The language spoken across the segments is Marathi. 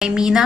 मी ना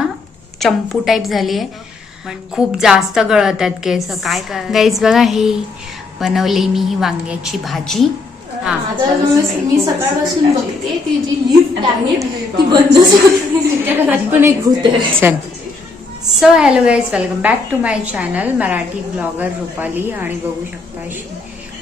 चंपू टाईप झाली आहे. खूप जास्त गळत आहेत केस. काय काय गाईज बघा हे बनवले मी ही वांग्याची भाजी. हा. मी सकाळपासून बघते ती जी लिफ्ट आहे ती घरात पण एक भूत आहे. चल. So hello guys welcome back to my channel Marathi blogger Rupali. आणि बघू शकता अशी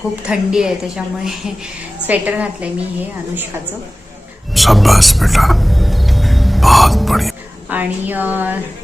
खूप थंडी आहे त्याच्यामुळे स्वेटर घातलंय मी हे अनुष्काचं. शाबाश बेटा. बहुत बढ़िया आणि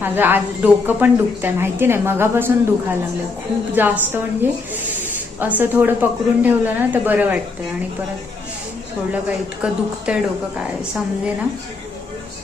माझं आज डोकं पण दुखतंय माहिती नाही मगापासून दुखायला लागलं खूप जास्त म्हणजे असं थोडं पकडून ठेवलं ना तर बरं वाटतंय. आणि परत थोडं काय इतकं दुखतंय डोकं काय समजे ना.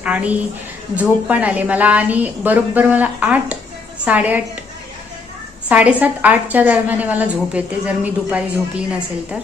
आणि झोप पण आली. मला आणि बरोबर मला आठ साडेआठ साडेसात आठच्या दरम्यान मला झोप येते. जर मी दुपारी झोपली नसेल तर.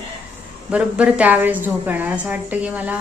बरोबर त्यावेळेस झोप येणार. असं वाटतं की मला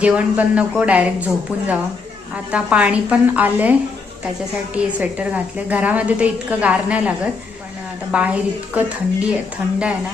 जेवण पण नको डायरेक्ट झोपून जावं. आता पाणी पण आलंय. त्याच्यासाठी स्वेटर घातले घरामध्ये तर इतकं गार नाही लागत पण आता बाहेर इतकं थंडी आहे थंड आहे ना.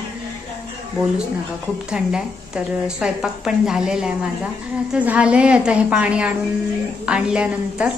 बोलूच नका खूप थंड आहे. तर स्वयंपाक पण झालेला आहे माझा. आता झालंय आता हे पाणी आणून आणल्यानंतर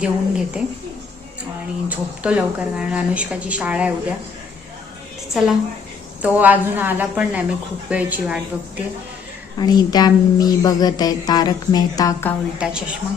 जेवून घेते. आणि झोपतो लवकर कारण अनुष्काची शाळा आहे उद्या. चला तो अजून आला पण नाही. मी खूप वेळची वाट बघते. आणि त्या मी बघत आहे तारक मेहता का उलटा चष्मा.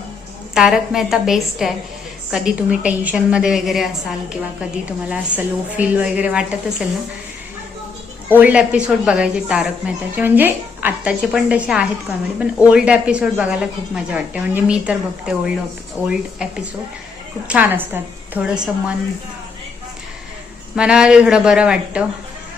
तारक मेहता बेस्ट आहे. कधी तुम्ही टेन्शनमध्ये वगैरे असाल किंवा कधी तुम्हाला असं लो फील वगैरे वाटत असेल ना ओल्ड एपिसोड बघायचे तारक मेहताचे. म्हणजे आत्ताचे पण तसे आहेत कॉमेडी पण ओल्ड एपिसोड बघायला खूप मजा वाटते. म्हणजे मी तर बघते ओल्ड ओल्ड एपिसोड खूप छान असतात. थोडंसं मन मनाला थोडं बरं वाटतं.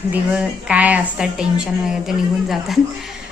दिवस काय असतात टेन्शन वगैरे ते निघून जातात.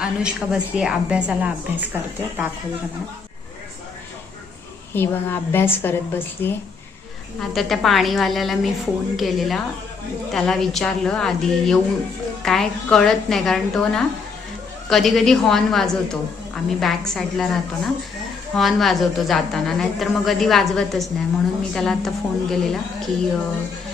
अनुष्का बसली अभ्यासाला अभ्यास करते दाखवलं मला ही बघा अभ्यास करत बसली. आता त्या पाणीवाल्याला मी फोन केलेला. त्याला विचारलं आधी येऊ काय कळत नाही? कारण तो ना कधी कधी हॉर्न वाजवतो. आम्ही बॅक साईडला राहतो ना हॉर्न वाजवतो जाताना. नाहीतर मग कधी वाजवतच नाही. म्हणून मी त्याला आता फोन केलेला की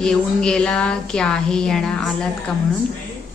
येऊन गेला की आहे येणार आलात का? म्हणून.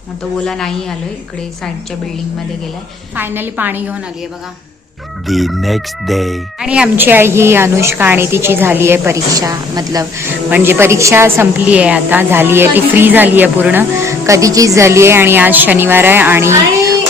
मग तो बोला नाही आलो इकडे साईडच्या बिल्डिंगमध्ये गेलाय. फायनली पाणी घेऊन आली आहे बघा. The next day. आणि आमची आई ही अनुष्का आणि तिची झाली आहे परीक्षा. मतलब म्हणजे परीक्षा संपली आहे आता. झाली आहे ती फ्री झाली आहे पूर्ण. कधीचीच झाली आहे आणि आज शनिवार आहे आणि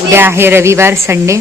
उद्या आहे रविवार संडे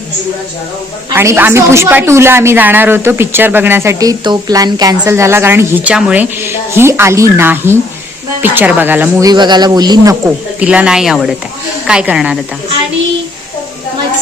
आणि आम्ही पुष्पा टू ला आम्ही जाणार होतो पिक्चर बघण्यासाठी. तो प्लॅन कॅन्सल झाला कारण हिच्यामुळे ही आली नाही पिक्चर बघायला. मूवी बघायला बोलली नको तिला नाही आवडत आहे. काय करणार आता?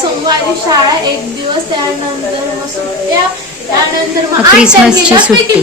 सोमवारी शाळा एक दिवस त्यानंतर मग सुट्ट्या त्यानंतर मग क्रिसमसची सुट्टी.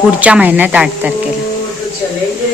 पुढच्या महिन्यात आठ तारखेला.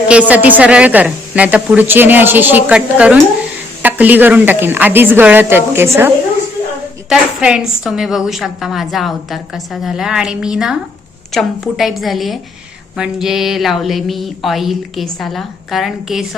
केस ती सरळ कर नाही तर पुढची ने अशी अशी कट करून टकली करून टाकीन. आधीच गळत आहेत केस. तर फ्रेंड्स तुम्ही बघू शकता माझा अवतार कसा झाला आणि मी ना चंपू टाईप झाली आहे म्हणजे लावले मी ऑइल केसाला. कारण केस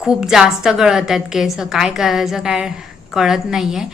खूप जास्त गळत आहेत केस. काय करायचं काय कळत नाही आहे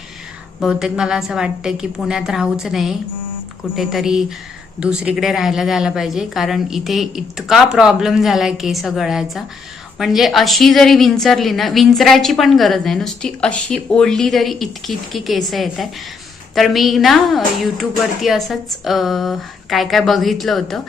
बहुतेक मला असं वाटतं की पुण्यात राहूच नाही कुठेतरी दुसरीकडे राहायला जायला पाहिजे. कारण इथे इतका प्रॉब्लेम झालाय केस गळायचा. म्हणजे अशी जरी विंचरली ना विंचरायची पण गरज नाही. नुसती अशी ओढली तरी इतकी इतकी केस येत आहेत तर मी ना यूट्यूबवरती असंच काय काय बघितलं होतं.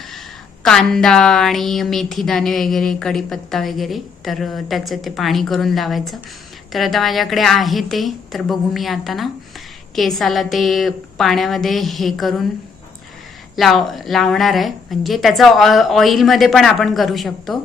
कांदा आणि मेथीदाणे वगैरे कढीपत्ता वगैरे. तर त्याचं ते पाणी करून लावायचं. तर आता माझ्याकडे आहे ते. तर बघू मी आता ना. केसाला ते पाण्यामध्ये हे करून लाव लावणार आहे. म्हणजे त्याचं ऑ ऑइलमध्ये पण आपण करू शकतो.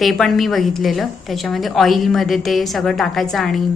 ते पण मी बघितलेलं. त्याच्यामध्ये ऑइलमध्ये ते सगळं टाकायचं आणि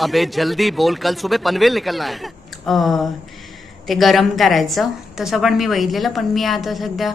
अबे जल्दी बोल. कल सुबह पनवेल निकलना है. ते गरम करायचं. तसं पण मी बघितलेलं. पण मी आता सध्या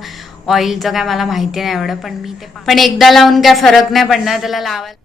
ऑइलचं काय मला माहिती नाही एवढं. पण मी ते पण एकदा लावून काय फरक नाही पडणार. त्याला लावायला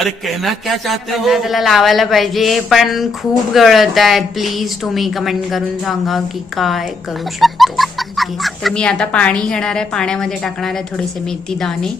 अरे कहना क्या चाहते पडणार त्याला लावायला पाहिजे पण खूप गळत आहेत. प्लीज तुम्ही कमेंट करून सांगा की काय करू शकतो. Okay. तर मी आता पाणी घेणार आहे. पाण्यामध्ये टाकणार आहे थोडेसे मेथी दाणे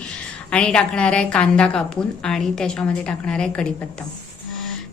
आणि टाकणार आहे कांदा कापून आणि त्याच्यामध्ये टाकणार आहे कढीपत्ता.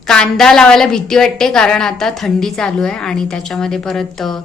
कांदा लावायला भीती वाटते कारण आता थंडी चालू आहे आणि त्याच्यामध्ये परत अ,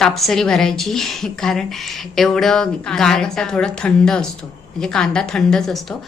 तापसरी भरायची. कारण एवढं गारटा थोडा थंड असतो. म्हणजे कांदा थंडच असतो.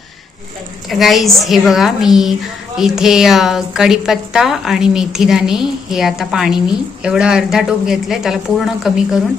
गाईज हे बघा मी इथे कढीपत्ता आणि मेथीदाणे हे आता पाणी मी एवढं अर्धा टोप घेतलंय त्याला पूर्ण कमी करून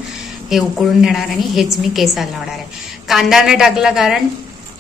हे उकळून घेणार आणि हेच मी केसाला लावणार आहे. कांदा नाही टाकला कारण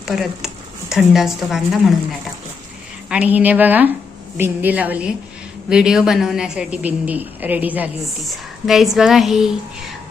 परत थंड असतो कांदा म्हणून नाही टाकला. आणि हिने बघा बिंदी लावली व्हिडिओ बनवण्यासाठी बिंदी रेडी झाली होती. गाईज बघा हे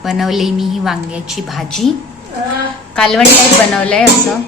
बनवली मी ही वांग्याची भाजी. कालवण टाईप बनवलंय असं.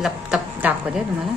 लपतप दाखवते तुम्हाला.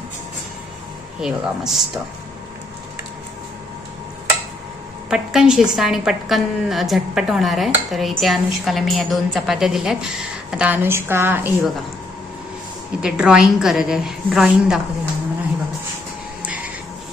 हे बघा मस्त. पटकन शिजतं आणि पटकन झटपट होणार आहे. तर इथे अनुष्काला मी या दोन चपात्या दिल्यात. आता अनुष्का हे बघा. इथे ड्रॉइंग करत आहे. ड्रॉइंग दाखवते ना मला हे बघा.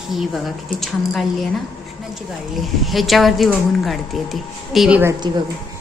ही बघा किती छान काढली आहे ना. कृष्णाची काढली. ह्याच्यावरती बघून काढते ती. टी व्हीवरती बघून.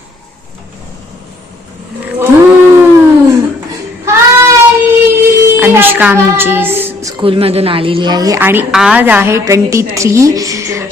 अनुष्का आमची स्कूलमधून आलेली आहे. आणि आज आहे ट्वेंटी थ्री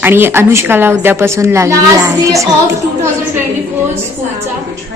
आणि अनुष्काला उद्यापासून लागलेली आहे सुट्टी.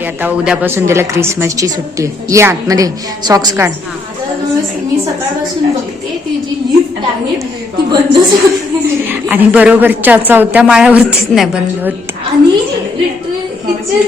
आता उद्यापासून त्याला क्रिसमसची सुट्टी आहे. ये आतमध्ये सॉक्स काढ. मी सकाळपासून बघते ती जी लिफ्ट आहे ती नाही. आणि बरोबरच्या चौथ्या माळ्यावरतीच नाही बंद होत. आणि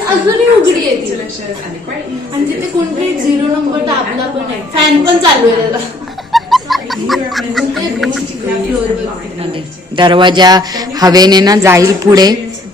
अजूनही उघडी आहे आणि तिथे कोणतरी झिरो नंबर दाबला पण आहे फॅन पण चालू आहे. दरवाजा हवेने ना जाईल पुढे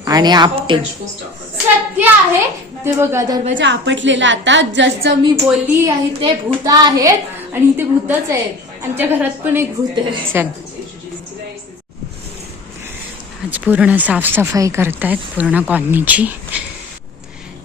आणि आपटे. सत्य आहे. ते बघा दरवाजा आपटलेला आता. जसं मी बोलली आहे ते भूत आहेत. आणि ते भूतच आहेत आमच्या घरात पण एक भूत आहे. चल. आज पूर्ण साफसफाई करतायत पूर्ण कॉलनीची.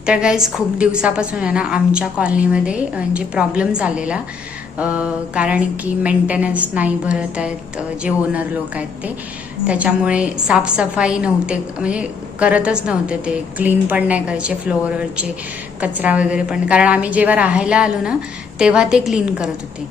तर गाईज खूप दिवसापासून आहे ना आमच्या कॉलनीमध्ये म्हणजे प्रॉब्लेम झालेला कारण की मेंटेनन्स नाही भरत आहेत जे ओनर लोक आहेत ते. त्याच्यामुळे साफसफाई नव्हते म्हणजे करतच नव्हते ते. क्लीन पण नाही करायचे फ्लोअरवरचे कचरा वगैरे पण. कारण आम्ही जेव्हा राहायला आलो ना तेव्हा ते क्लीन करत होते.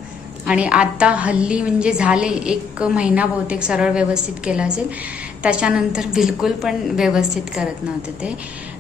आणि आता हल्ली म्हणजे झाले एक महिना बहुतेक सरळ व्यवस्थित केलं असेल. त्याच्यानंतर बिलकुल पण व्यवस्थित करत नव्हते ते.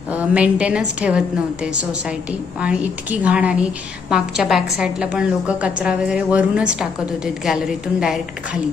मेंटेनन्स ठेवत नव्हते सोसायटी आणि इतकी घाण आणि मागच्या बॅक साईडला पण लोक कचरा वगैरे वरूनच टाकत होते गॅलरीतून डायरेक्ट खाली.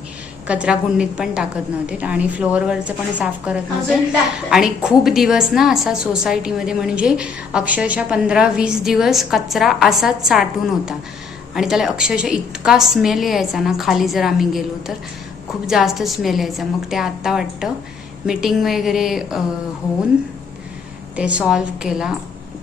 कचरा कुंडीत पण टाकत नव्हते आणि फ्लोअरवरचं पण साफ करत नव्हते. आणि खूप दिवस ना असा सोसायटीमध्ये म्हणजे अक्षरशः पंधरा वीस दिवस कचरा असाच साठून होता. आणि त्याला अक्षरशः इतका स्मेल यायचा ना खाली जर आम्ही गेलो तर खूप जास्त स्मेल यायचा. मग ते आत्ता वाटतं. मीटिंग वगैरे होऊन ते सॉल्व केला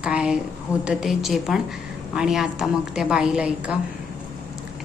काय होतं ते जे पण. आणि आता मग त्या बाईला एका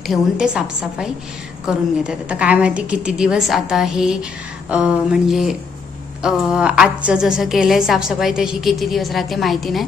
ठेवून ते साफसफाई करून घेतात. आता काय माहिती किती दिवस आता हे म्हणजे आजचं जसं केलंय साफसफाई तशी किती दिवस राहते माहिती नाही.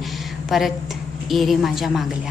परत येरे माझ्या मागल्या.